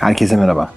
Herkese merhaba.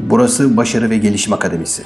Burası Başarı ve Gelişim Akademisi.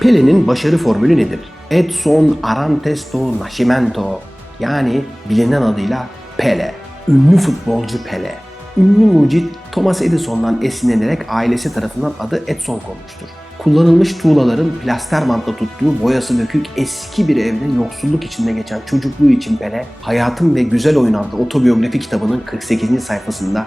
Pele'nin başarı formülü nedir? Edson Arantes do Nascimento yani bilinen adıyla Pele. Ünlü futbolcu Pele. Ünlü mucit Thomas Edison'dan esinlenerek ailesi tarafından adı Edson konmuştur. Kullanılmış tuğlaların plaster bantla tuttuğu boyası dökük eski bir evde yoksulluk içinde geçen çocukluğu için Pele, Hayatım ve Güzel Oyun adlı otobiyografi kitabının 48. sayfasında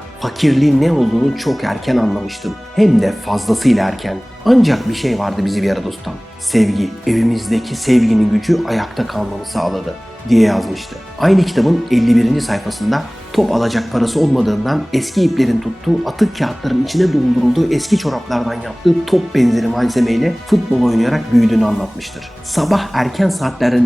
fakirliğin ne olduğunu çok erken anlamıştım. Hem de fazlasıyla erken. Ancak bir şey vardı bizi bir arada tutan. Sevgi. Evimizdeki sevginin gücü ayakta kalmamı sağladı diye yazmıştı. Aynı kitabın 51. sayfasında top alacak parası olmadığından eski iplerin tuttuğu atık kağıtların içine doldurulduğu eski çoraplardan yaptığı top benzeri malzemeyle futbol oynayarak büyüdüğünü anlatmıştır. Sabah erken saatlerden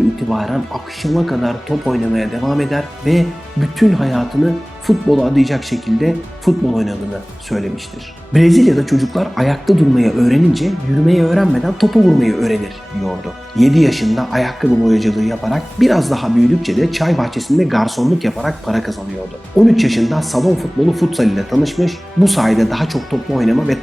itibaren akşama kadar top oynamaya devam eder ve bütün hayatını futbola adayacak şekilde futbol oynadığını söylemiştir. Brezilya'da çocuklar ayakta durmayı öğrenince yürümeyi öğrenmeden topu vurmayı öğrenir diyordu. 7 yaşında ayakkabı boyacılığı yaparak biraz daha büyüdükçe de çay bahçesinde garsonluk yaparak para kazanıyordu. 13 yaşında salon futbolu futsal ile tanışmış, bu sayede daha çok toplu oynama ve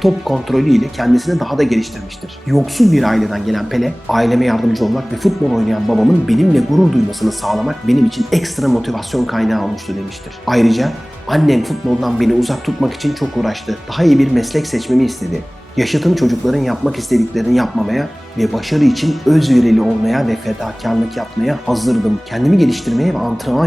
top kontrolü ile kendisini daha da geliştirmiştir. Yoksul bir aileden gelen Pele, aileme yardımcı olmak ve futbol oynayan babamın benimle gurur duymasını sağlamak benim için ekstra motivasyon kaynağı olmuştu demiştir. Ayrıca Annem futboldan beni uzak tutmak için çok uğraştı. Daha iyi bir meslek seçmemi istedi. Yaşıtım çocukların yapmak istediklerini yapmamaya ve başarı için özverili olmaya ve fedakarlık yapmaya hazırdım. Kendimi geliştirmeye ve antrenman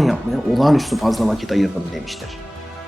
yapmaya olağanüstü fazla vakit ayırdım demiştir.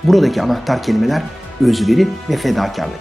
Buradaki anahtar kelimeler özveri ve fedakarlık.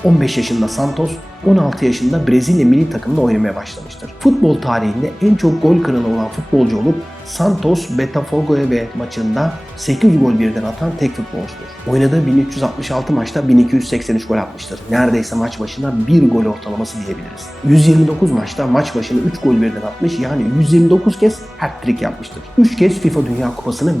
15 yaşında Santos, 16 yaşında Brezilya milli takımında oynamaya başlamıştır. Futbol tarihinde en çok gol kralı olan futbolcu olup Santos Botafogo'ya ve maçında 8 gol birden atan tek futbolcudur. Oynadığı 1366 maçta 1283 gol atmıştır. Neredeyse maç başına 1 gol ortalaması diyebiliriz. 129 maçta maç başına 3 gol birden atmış yani 129 kez hat-trick yapmıştır. 3 kez FIFA Dünya Kupası'nı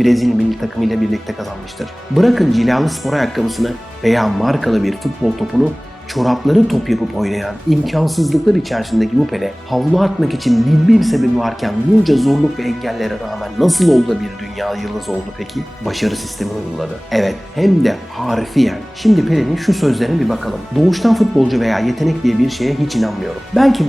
Brezilya milli takımıyla birlikte kazanmıştır. Bırakın cilalı spor ayakkabısını veya markalı bir futbol topunu çorapları top yapıp oynayan, imkansızlıklar içerisindeki bu Pele, havlu atmak için bin bir sebebi varken bunca zorluk ve engellere rağmen nasıl oldu da bir dünya yıldızı oldu peki? Başarı sistemini uyguladı. Evet, hem de harfiyen. Şimdi Pele'nin şu sözlerine bir bakalım. Doğuştan futbolcu veya yetenek diye bir şeye hiç inanmıyorum. Belki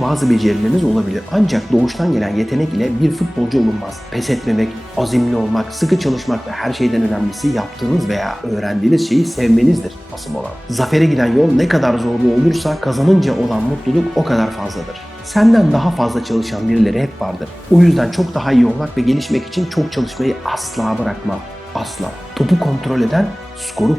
bazı becerileriniz olabilir ancak doğuştan gelen yetenek ile bir futbolcu olunmaz. Pes etmemek, azimli olmak, sıkı çalışmak ve her şeyden önemlisi yaptığınız veya öğrendiğiniz şeyi sevmenizdir asıl olan. Zafere giden yol ne kadar zorlu olursa kazanınca olan mutluluk o kadar fazladır. Senden daha fazla çalışan birileri hep vardır. O yüzden çok daha iyi olmak ve gelişmek için çok çalışmayı asla bırakma. Asla. Topu kontrol eden, skoru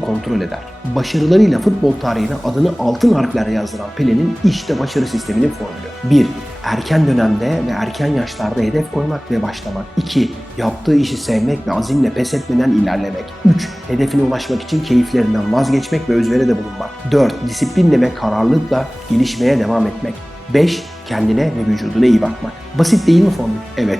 kontrol eder. Başarılarıyla futbol tarihine adını altın harflerle yazdıran Pele'nin işte başarı sisteminin formülü. 1. Erken dönemde ve erken yaşlarda hedef koymak ve başlamak. 2. Yaptığı işi sevmek ve azimle pes etmeden ilerlemek. 3. Hedefine ulaşmak için keyiflerinden vazgeçmek ve özveride bulunmak. 4. Disiplinle ve kararlılıkla gelişmeye devam etmek. 5. Kendine ve vücuduna iyi bakmak. Basit değil mi formül? Evet,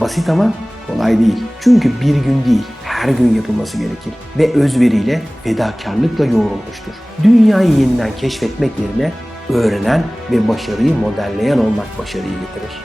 basit ama kolay değil. Çünkü bir gün değil, her gün yapılması gerekir ve özveriyle, fedakarlıkla yoğrulmuştur. Dünyayı yeniden keşfetmek yerine öğrenen ve başarıyı modelleyen olmak başarıyı getirir.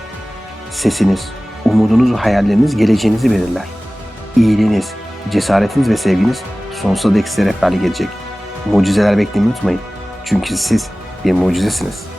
Sesiniz, umudunuz ve hayalleriniz geleceğinizi belirler. İyiliğiniz, cesaretiniz ve sevginiz sonsuza dek size rehberlik edecek. Mucizeler beklemeyi unutmayın. Çünkü siz bir mucizesiniz.